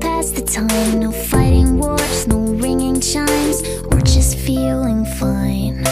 pass the time. No fighting wars, no ringing chimes. We're just feeling fine.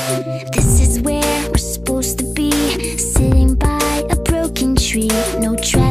This is where we're supposed to be. Sitting by a broken tree. No tragedy,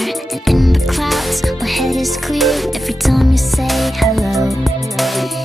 And in the clouds, my head is clear every time you say hello.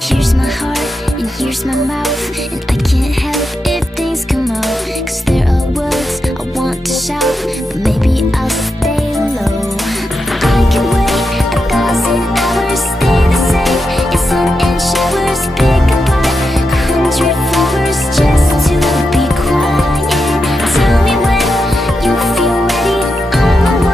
Here's my heart, and here's my mouth,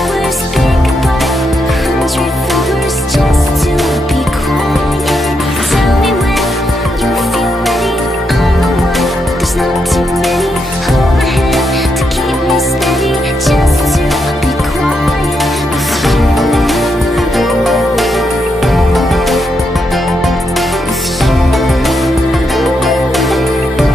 always